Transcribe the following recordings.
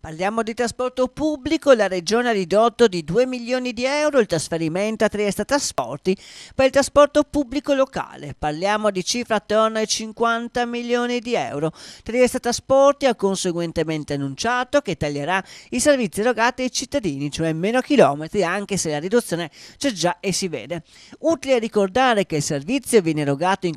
Parliamo di trasporto pubblico, la Regione ha ridotto di 2 milioni di euro il trasferimento a Trieste Trasporti per il trasporto pubblico locale. Parliamo di cifra attorno ai 50 milioni di euro. Trieste Trasporti ha conseguentemente annunciato che taglierà i servizi erogati ai cittadini, cioè meno chilometri, anche se la riduzione c'è già e si vede. Utile ricordare che il servizio viene erogato in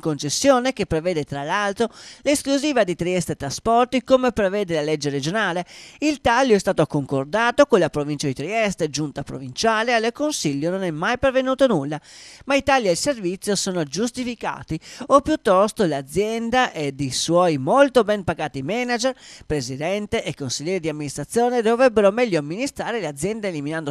concessione che prevede tra l'altro l'esclusiva di Trieste Trasporti come prevede la legge regionale. Il il taglio è stato concordato con la provincia di Trieste, giunta provinciale, al Consiglio non è mai pervenuto nulla, ma i tagli al servizio sono giustificati, o piuttosto l'azienda ed i suoi molto ben pagati manager, presidente e consiglieri di amministrazione dovrebbero meglio amministrare l'azienda eliminando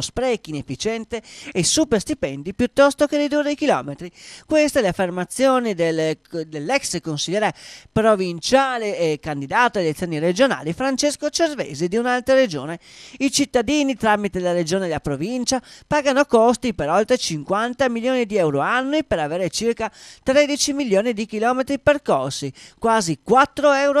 sprechi, inefficienze e super stipendi piuttosto che ridurre i chilometri. Queste le affermazioni del, dell'ex consigliere provinciale e candidato alle elezioni regionali Francesco Cervesi di una un'altra regione. I cittadini, tramite la regione e la provincia, pagano costi per oltre 50 milioni di euro annui per avere circa 13 milioni di chilometri percorsi, quasi 4 euro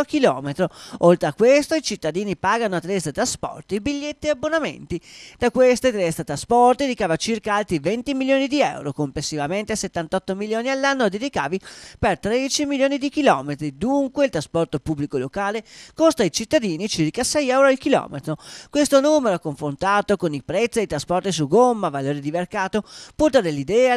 a chilometro. Oltre a questo, i cittadini pagano a Trieste Trasporti biglietti e abbonamenti. Da queste Trieste Trasporti ricava circa altri 20 milioni di euro, complessivamente 78 milioni all'anno di ricavi per 13 milioni di chilometri. Dunque il trasporto pubblico locale costa ai cittadini circa 6 euro al chilometro chilometro. Questo numero, confrontato con i prezzi dei trasporti su gomma, valore di mercato, può dare l'idea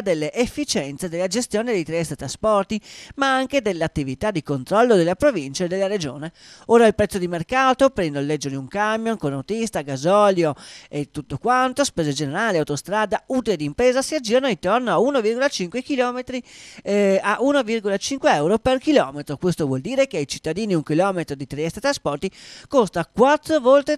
delle efficienze della gestione dei Trieste Trasporti, ma anche dell'attività di controllo della provincia e della regione. Ora il prezzo di mercato per il noleggio di un camion con autista, gasolio e tutto quanto, spese generali, autostrada, utile di impresa si aggirano intorno a 1,5 km eh, a 1,5 euro per chilometro. Questo vuol dire che ai cittadini un chilometro di Trieste Trasporti costa 4 volte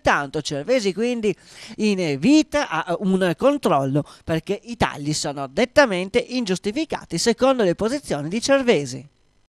altrettanto Cervesi quindi invita a un controllo perché i tagli sono dettamente ingiustificati secondo le posizioni di Cervesi.